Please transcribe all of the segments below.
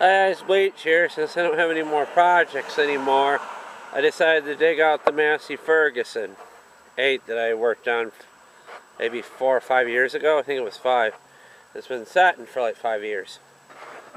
As bleach here, since I don't have any more projects anymore, I decided to dig out the Massey Ferguson 8 that I worked on maybe four or five years ago. I think it was five. It's been sitting for like five years.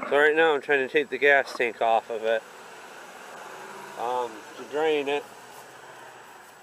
So right now I'm trying to take the gas tank off of it um, to drain it.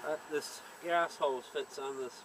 Uh, this gas hose fits on this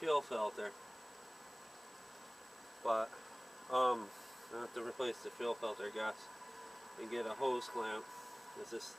fuel filter. But um, I have to replace the fuel filter, I guess, and get a hose clamp. As this,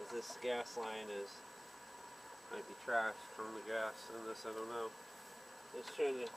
as this gas line is might be trashed from the gas in this, I don't know. Just trying to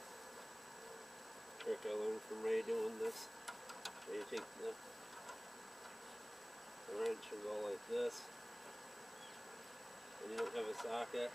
trick I learned from Ray doing this. So you take the, the wrench and go like this. And you don't have a socket.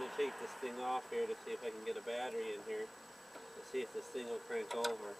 Trying to take this thing off here to see if I can get a battery in here. To see if this thing will crank over.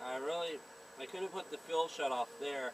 I really, I couldn't put the fuel shut off there.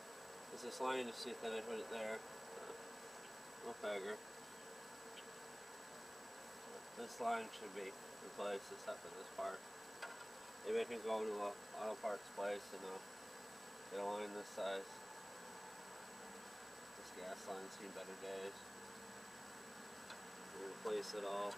There's this line to see that I put it there. No figure. This line should be replaced except for this part. Maybe I can go to a auto parts place and uh, get a line this size. This gas line's seen better days. Replace it all.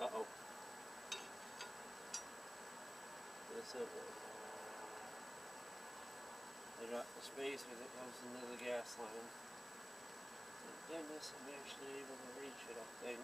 Uh-oh. This it. I got the spacer that goes into the gas line. Thank goodness I'm actually able to reach it, I think.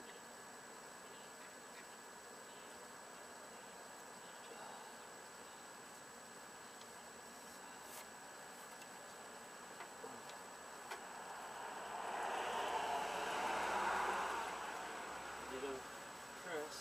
You know, Chris.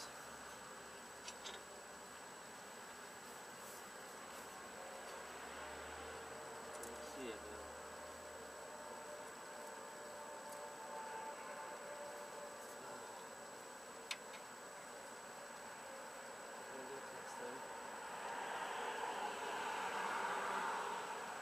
Let's see it now. Can I get this thing?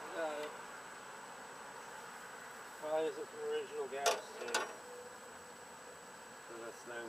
I got it. Probably isn't the original gas tank for this thing.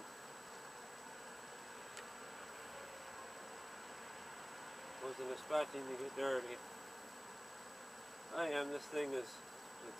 Wasn't expecting to get dirty. I am, this thing is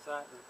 satin.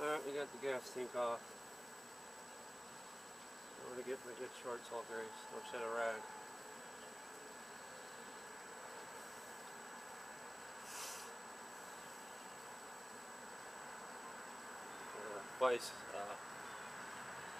Alright, we got the gas tank off. I'm gonna get my good short salt grease, or set a rag. Uh, Twice, uh,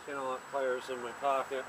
channel lock pliers in my pocket.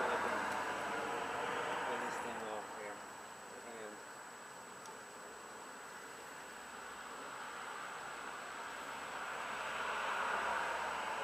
I can Get this thing off here.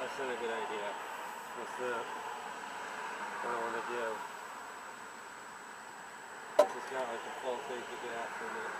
And that's not a good idea. That's not what I want to do. Just got like a full tank of gas in it.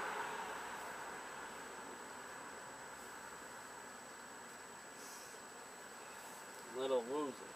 Little woozy.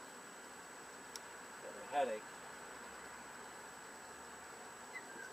Got a headache.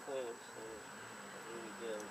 clamps are really good.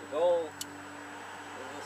The goal this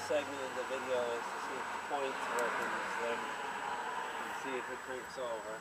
segment of the video is to see if the points work in this thing and see if it cranks over.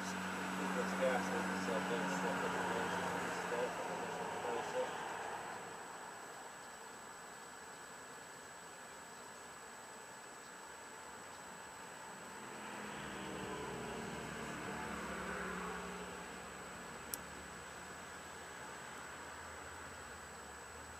Just keep this gas in so it's still for the replace it.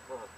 Huh.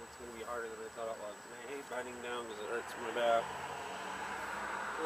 It's gonna be harder than I thought it was. And I hate bending down because it hurts my back.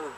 Ugh.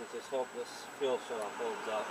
Let's just hope this fuel shut off holds up.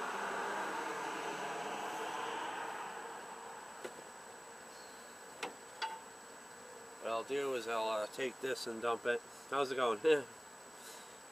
What I'll do is I'll uh, take this and dump it. How's it going?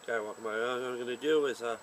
By. What I'm going to do is uh,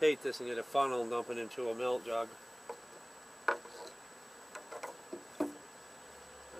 take this and get a funnel and dump it into a milk jug. And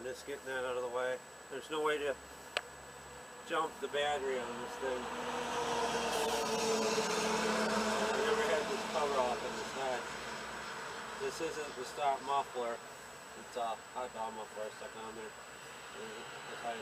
this just getting that out of the way. There's no way to jump the battery on this thing. I never had this cover off in the side. This isn't the stock muffler. It's a hot dog muffler stuck on there. And That's how it.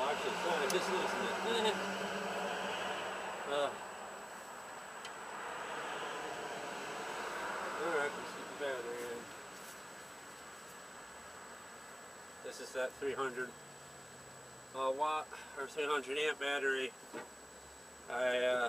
Well, actually, it's not. I just loosened it. uh. Alright, let's get the battery in. This is that 300 uh, watt or 300 amp battery. I uh,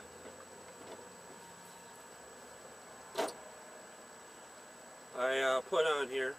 I uh, put on here.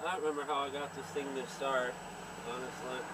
I don't remember how I got this thing to start, honestly.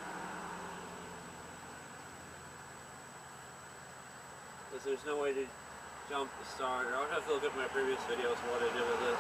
Because there's no way to jump start. I would have to look at my previous videos what I did with this.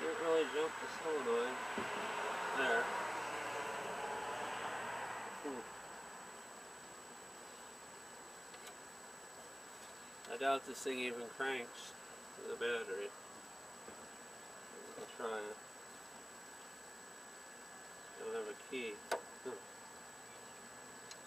Can't really jump the solenoid. There. Hmm. I doubt this thing even cranks the battery. I'll try it. Don't have a key. Let's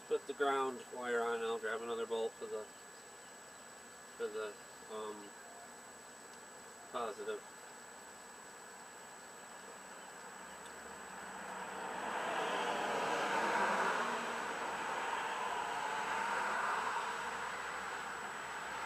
put the ground wire on and I'll grab another bolt for the for the um positive.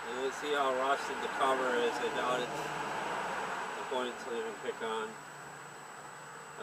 And let's see how rusted the cover is. I doubt it's the point to even pick on.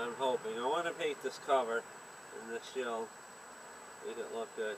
I'm hoping. I want to paint this cover and this shield. Make it look good.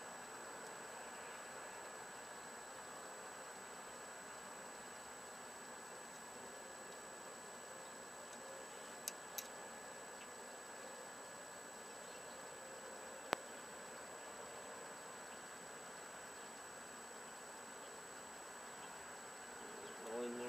All in there.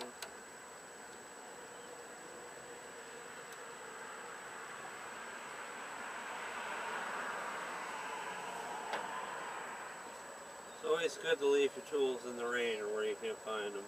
It's always good to leave your tools in the rain or where you can't find them.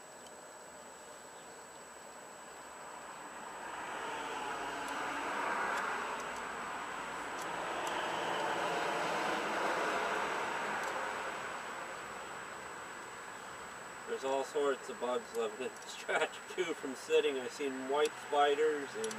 There's all sorts of bugs living in this tractor too from sitting. I've seen white spiders and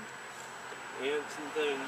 ants and things.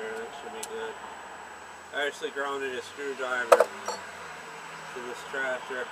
There, that should be good. I actually grounded a screwdriver to this tractor.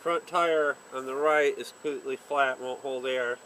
Front tire on the right is completely flat, won't hold air.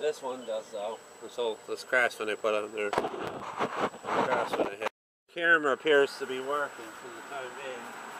This one does though. So this whole this Craftsman I put on there. Craftsman I had. Camera appears to be working for the time being.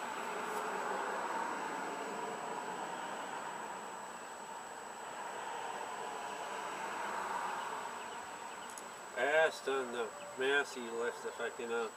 I on the Massey list if I can uh I'm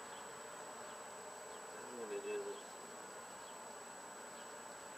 gonna do this.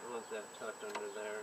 I want that tucked under there.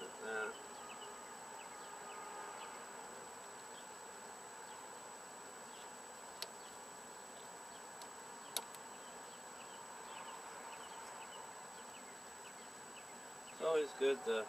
Like that. It's always good to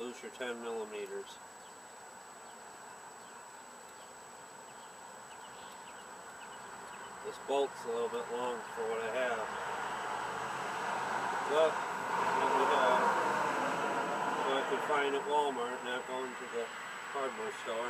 lose your 10 millimeters. This bolt's a little bit long for what I have. But what we have, what I could find at Walmart, not going to the hardware store.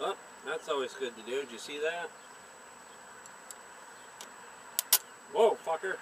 Oh, that's always good to do. Did you see that? Whoa, fucker.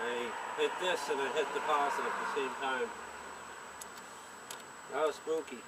I hit this and I hit deposit at the same time. That was spooky.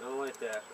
I don't like that.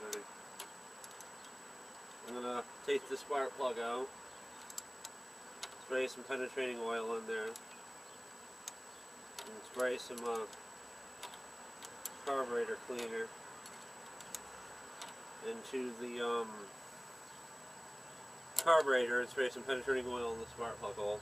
I'm gonna take the spark plug out. Spray some penetrating oil in there. And spray some uh, carburetor cleaner into the um, carburetor and spray some penetrating oil in the spark plug hole.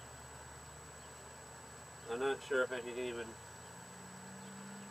I'm not sure if I can even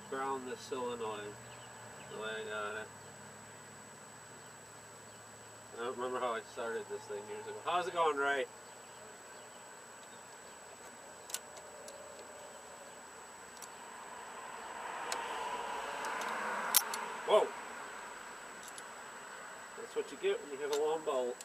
ground this solenoid the way I got it. I don't remember how I started this thing years ago. How's it going, Ray? Whoa! That's what you get when you have a long bolt.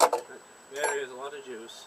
That battery has a lot of juice.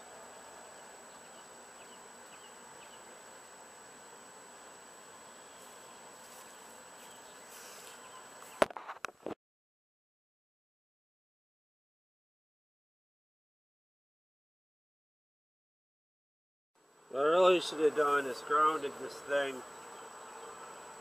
What I really should have done is grounded this thing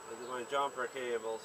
with my jumper cables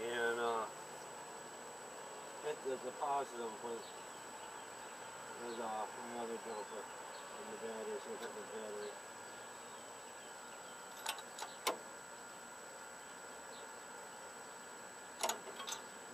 and uh, hit the, positive with, with uh, my other jumper and the battery, so the battery.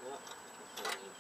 Yep, that's it.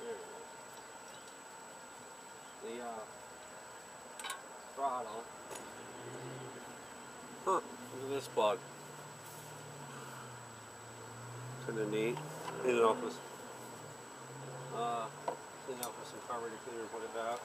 There it is. The uh, throttle. Huh, look at this plug. Kinda neat. Clean it off with, uh, clean it off with some carburetor cleaner and put it back.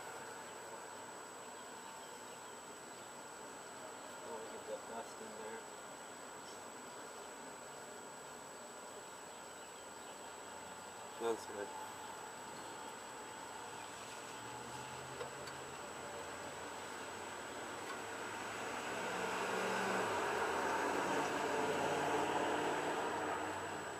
Oh. That's good.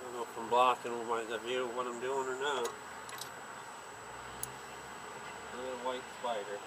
I don't know if I'm blocking my the view of what I'm doing or not. A white spider.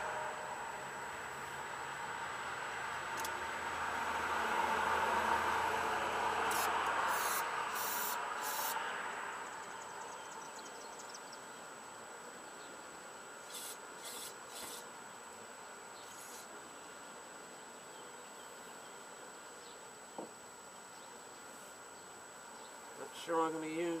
Not sure I'm going to use.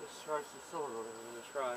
this. Discharge the cylinder. I'm going to try.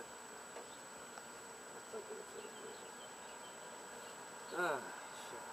Ah, shit.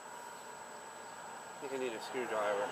I think I need a screwdriver.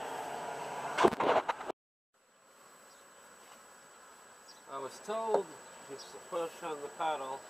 I was told if you push on the pedal,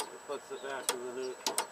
it puts it back in the neutral.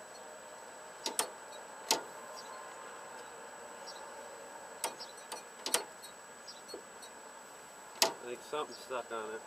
I think something's stuck on it.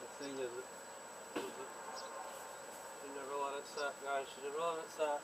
The thing is, it, it, you never let it set, guys. You never let it set.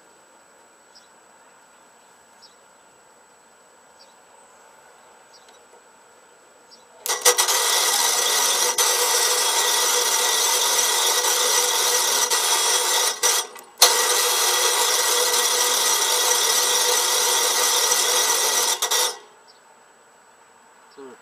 Hmm.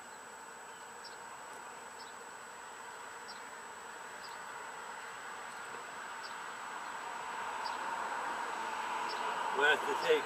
Might have to take.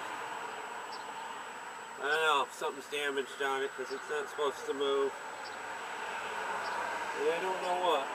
I don't know if something's damaged on it because it's not supposed to move. And I don't know what.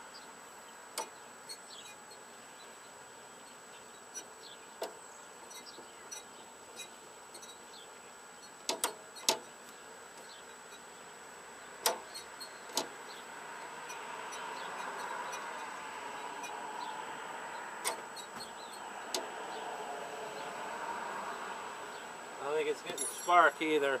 it's getting spark either.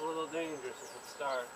A little dangerous if it starts.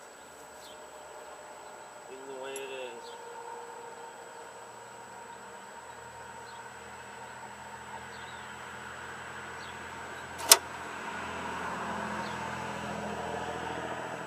Being the way it is.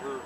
Hmm.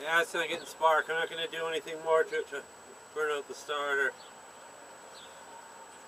Yeah, it's not getting spark. I'm not going to do anything more to, to burn out the starter.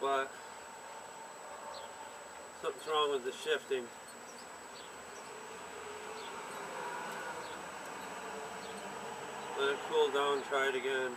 But something's wrong with the shifting. Let it cool down, try it again.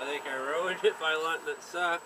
I think I ruined it by letting it suck.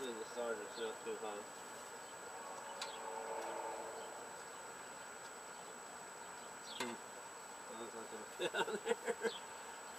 Thankfully the too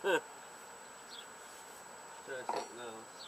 there. Try something else.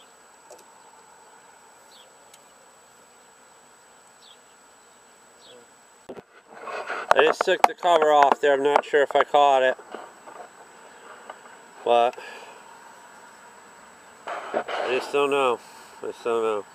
I just took the cover off there. I'm not sure if I caught it. But I just don't know. Just don't.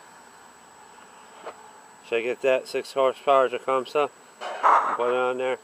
Should I get that 6 horsepower Tecumseh? Put it on there.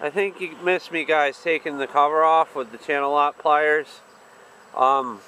I think you missed me guys taking the cover off with the channel lock pliers. Um,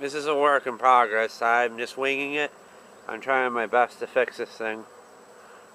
this is a work in progress. I'm just winging it. I'm trying my best to fix this thing.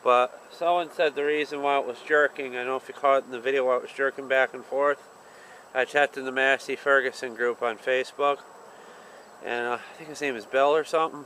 But someone said the reason why it was jerking, I don't know if you caught it in the video why it was jerking back and forth. I checked in the Massey Ferguson group on Facebook. And uh, I think his name is Bill or something.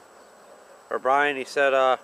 Or Brian. He said, uh,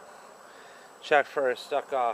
check for a stuck uh,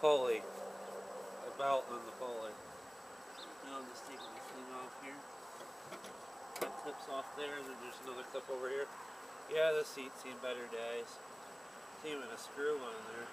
pulley. A belt on the pulley. Now I'm just taking this thing off here that clips off there, and then there's another clip over here. Yeah, the seat's seen better days. It's even a screw on there.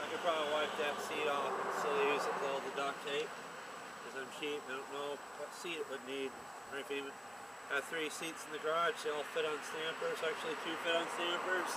I could probably wipe that seat off and still use it with all the duct tape. Because I'm cheap, I don't know what seat it would need. Or if even have three seats in the garage, they all fit on stampers. Actually, two fit on stampers.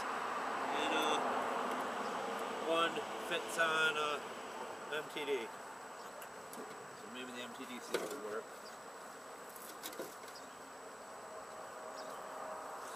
And uh, one fits on uh, MTD. So maybe the MTD seat would work.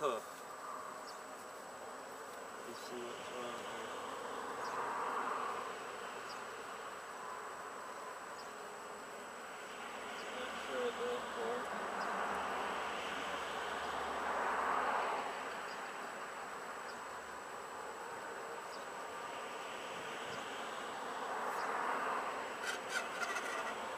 Huh. See what's wrong here.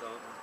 Something.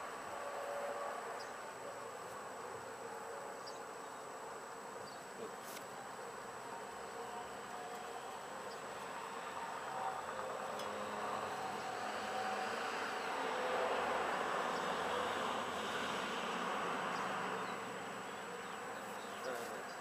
Try this.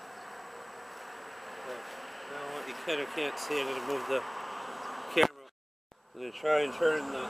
Okay, Kind of can't see, I'm to move the camera. I'm to try and turn the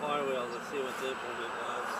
flywheel to see what the implement does.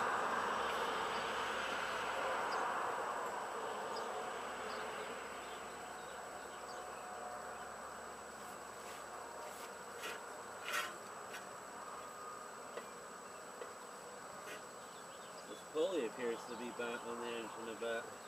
This pulley appears to be back on the engine a bit.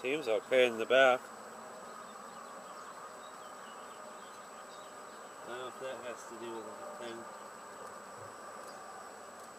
Seems okay in the back. I don't know if that has to do with the thing.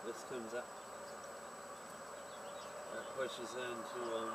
This comes up. That pushes into um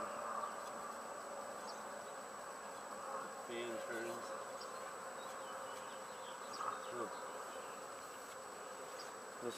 This-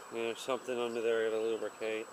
Yeah, There's something under there to lubricate.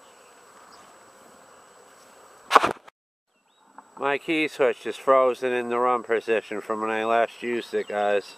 My key switch is frozen in the run position from when I last used it, guys.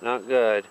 Not good.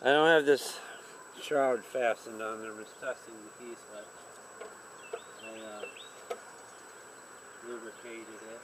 I don't have this shroud fastened on there. I'm just testing the key switch. I uh, lubricated it.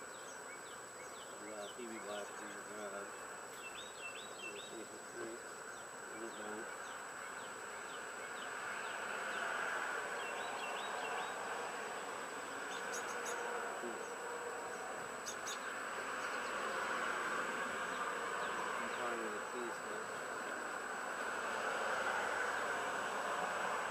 black in the garage.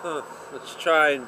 Huh, let's try and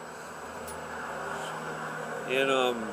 and um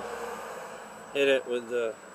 hit it with the the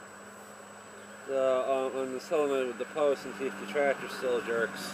uh, on the solenoid with the post and see if the tractor still jerks.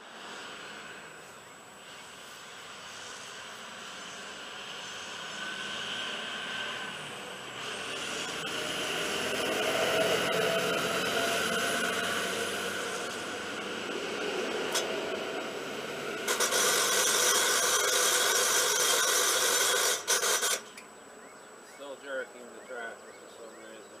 Still jerking the tractor for some reason.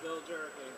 Still jerking.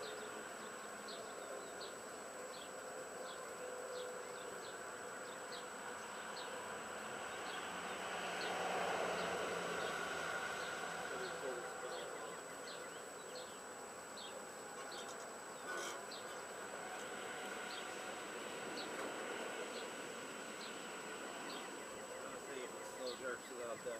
Let's see if it still jerks without that valve. Pull the valve in the engine. I don't know if this is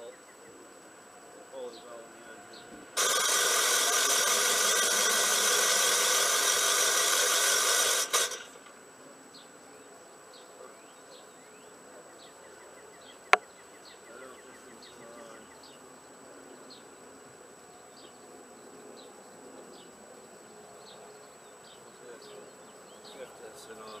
shift this and on.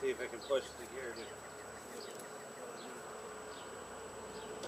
See if I can push the gear to.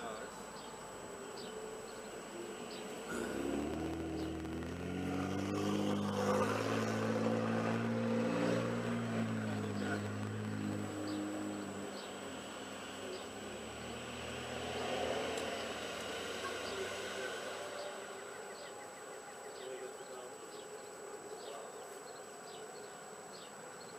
No, it's-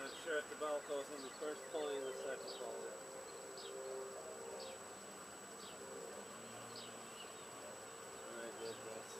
Not sure if the belt goes in the first pulley or the second pulley. And I did this.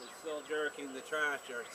It's still jerking the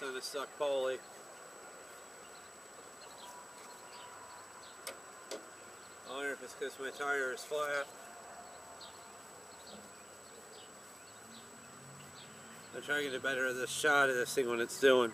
on a stuck pulley. I wonder if it's because my tire is flat. I'm trying to get a better of this shot of this thing when it's doing.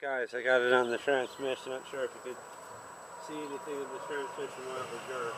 Guys, I got it on the transmission. I'm not sure if you could see anything in the transmission while it was jerk.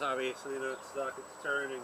Belt's obviously not stuck, it's turning.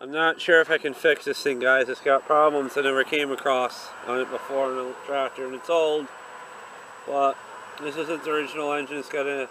I'm not sure if I can fix this thing guys, it's got problems I never came across on it before in a tractor and it's old. But this isn't the original engine, it's got a,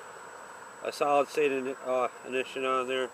a solid state in, uh, ignition on there.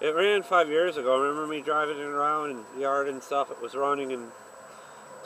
It ran five years ago, I remember me driving it around in the yard and stuff, it was running and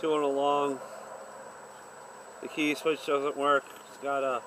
doing along. The key switch doesn't work. It's got a,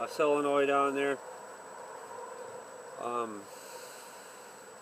a solenoid on there. Um,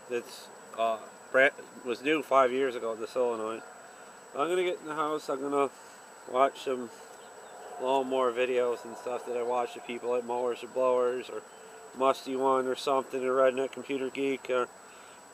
that's uh, was new five years ago, the solenoid. I'm gonna get in the house, I'm gonna watch some lawnmower videos and stuff that I watch of people at mowers or blowers or Mustie1 or something, or Redneck Computer Geek or,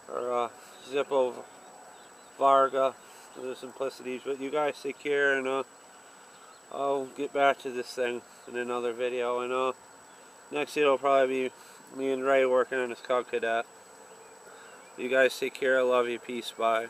or uh, Zippo Varga, the simplicities. But you guys take care and uh, I'll get back to this thing in another video. And uh, next it'll probably be me and Ray working on this Cub Cadet. You guys take care. I love you. Peace. Bye.